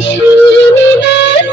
是你那思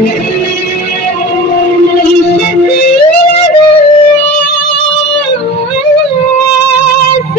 念，一生的蓝色，蓝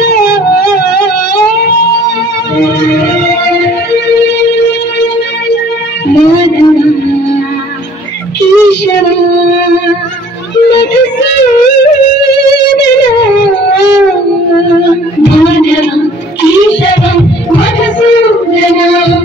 色的。Thank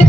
you.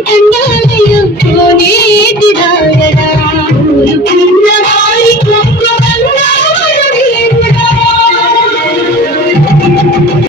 తండాలయం కోనేటి దారడా